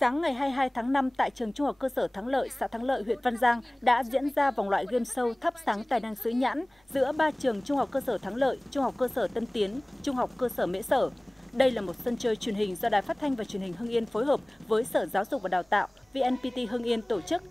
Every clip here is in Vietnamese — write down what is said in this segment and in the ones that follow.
Sáng ngày 22 tháng 5 tại trường Trung học cơ sở Thắng Lợi, xã Thắng Lợi, huyện Văn Giang đã diễn ra vòng loại game show thắp sáng tài năng sứ nhãn giữa ba trường Trung học cơ sở Thắng Lợi, Trung học cơ sở Tân Tiến, Trung học cơ sở Mễ Sở. Đây là một sân chơi truyền hình do Đài Phát thanh và Truyền hình Hưng Yên phối hợp với Sở Giáo dục và Đào tạo VNPT Hưng Yên tổ chức.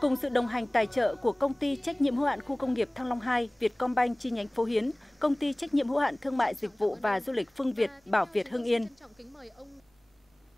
Cùng sự đồng hành tài trợ của công ty trách nhiệm hữu hạn khu công nghiệp Thăng Long 2, Vietcombank chi nhánh Phố Hiến, công ty trách nhiệm hữu hạn thương mại dịch vụ và du lịch Phương Việt, Bảo Việt Hưng Yên.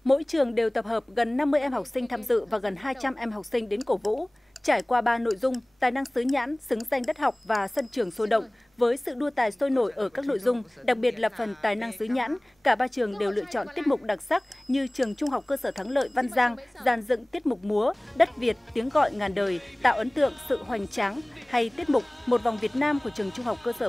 Mỗi trường đều tập hợp gần 50 em học sinh tham dự và gần 200 em học sinh đến cổ vũ. Trải qua 3 nội dung, tài năng xứ nhãn, xứng danh đất học và sân trường sôi động, với sự đua tài sôi nổi ở các nội dung, đặc biệt là phần tài năng xứ nhãn, cả ba trường đều lựa chọn tiết mục đặc sắc như trường Trung học cơ sở Thắng Lợi Văn Giang dàn dựng tiết mục múa Đất Việt tiếng gọi ngàn đời, tạo ấn tượng sự hoành tráng hay tiết mục Một vòng Việt Nam của trường Trung học cơ sở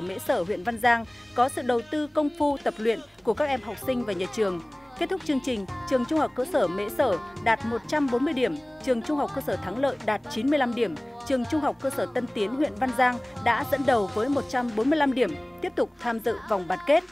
Mễ Sở huyện Văn Giang có sự đầu tư công phu tập luyện của các em học sinh và nhà trường. Kết thúc chương trình, trường Trung học cơ sở Mễ Sở đạt 140 điểm, trường Trung học cơ sở Thắng Lợi đạt 95 điểm, trường Trung học cơ sở Tân Tiến huyện Văn Giang đã dẫn đầu với 145 điểm, tiếp tục tham dự vòng bán kết.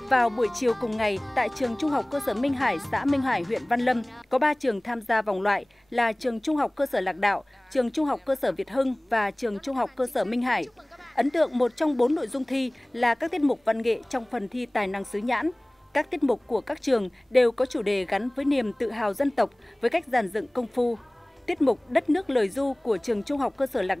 Vào buổi chiều cùng ngày, tại trường Trung học cơ sở Minh Hải, xã Minh Hải, huyện Văn Lâm, có 3 trường tham gia vòng loại là trường Trung học cơ sở Lạc Đạo, trường Trung học cơ sở Việt Hưng và trường Trung học cơ sở Minh Hải. Ấn tượng một trong bốn nội dung thi là các tiết mục văn nghệ trong phần thi tài năng xứ nhãn. Các tiết mục của các trường đều có chủ đề gắn với niềm tự hào dân tộc với cách giàn dựng công phu. Tiết mục Đất nước lời du của trường Trung học cơ sở Lạc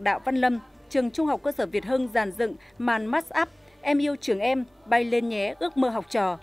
Đạo Văn Lâm, trường Trung học cơ sở Việt Hưng giàn dựng màn mass up Em yêu trường em, bay lên nhé ước mơ học trò.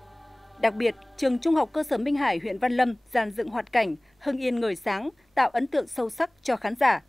Đặc biệt, trường Trung học cơ sở Minh Hải huyện Văn Lâm giàn dựng hoạt cảnh Hưng Yên ngời sáng, tạo ấn tượng sâu sắc cho khán giả.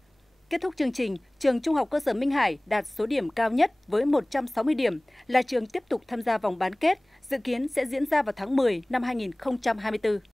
Kết thúc chương trình, trường Trung học cơ sở Minh Hải đạt số điểm cao nhất với 160 điểm, là trường tiếp tục tham gia vòng bán kết, dự kiến sẽ diễn ra vào tháng 10 năm 2024.